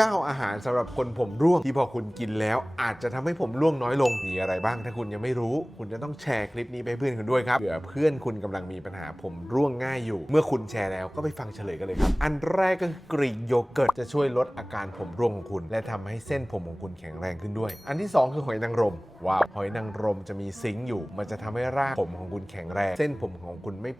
9 อาหารสำหรับคนผมร่วงที่พอคุณกินแล้ว อาจจะทำให้ผมร่วงน้อยลงมีอะไรบ้าง ถ้าคุณยังไม่รู้ คุณจะต้องแชร์คลิปนี้ไปเพื่อนคุณด้วยครับเผื่อเพื่อนคุณกำลังมีปัญหาผมร่วงง่ายอยู่ เมื่อคุณแชร์แล้วก็ไปฟังเฉลยกันเลยครับ อันแรกก็คือกรีกโยเกิร์ตจะช่วยลดอาการผมร่วงของคุณ และทำให้เส้นผมของคุณแข็งแรงขึ้นด้วย อันที่สองคือหอยนางรมว้าวหอยนางรมจะมีซิงค์อยู่ มันจะทำให้รากผมของคุณแข็งแรง เส้นผมของคุณไม่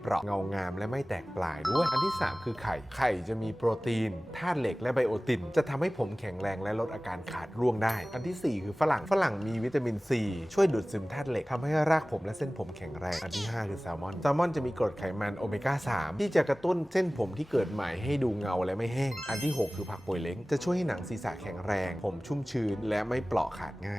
เปราะเงางาม และไม่แตกปลายด้วย อันที่ 3 คือไข่ไข่จะมีโปรตีนธาตุเหล็กและไบโอตินจะทำให้ผมแข็งแรงและลดอาการขาดร่วงได้ อันทีสี่ 4 คือฝรั่งฝรั่งมีวิตามินซีช่วยดูดซึมธาตุเหล็กทำให้รากผมและเส้นผมแข็งแรง อันที่ 5 คือแซลมอนแซลมอนจะมีกรดไขมันโอเมก้า3ที่จะกระตุ้นเส้นผมที่เกิดใหม่ให้ดูเงาและไม่แห้ง อันที่ 6 คือผักป่วยเล้งจะช่วยให้หนังศีรษะแข็งแรง ผมชุ่มชื้นและไม่เปราะขาดง่า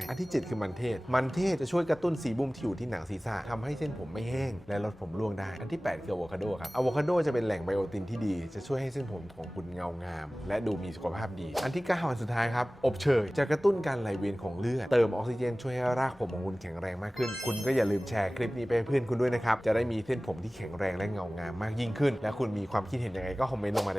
ย อันที่ 7 คือมันเทศ มันเทศจะช่วยกระตุ้นสีบุ้มที่อยู่ที่หนังศีรษะทำให้เส้นผมไม่แห้ง และลดผมร่วงได้ อันที่ 8 คืออะโวคาโดครับอะโวคาโดจะเป็นแหล่งไบโอตินที่ดี จะช่วยให้เส้นผมของคุณเงางาม และดูมีสุขภาพดีอันที่9อันสุดท้ายครับ อบเชยจะกระตุ้นการไหลเวียนของเลือด เติมออกซิเจนช่วยให้รากผมของคุณแข็งแรงมากขึ้น คุณก็อย่าลืมแชร์คลิปนี้ไปให้เพื่อนคุณด้วยนะครับ จะได้มีเส้นผมที่แข็งแรงและเงางามมากยิ่งขึ้น และคุณมีความคิดเห็นยังไงก็คอมเมนต์ลงมาไ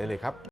ด้เลยครับ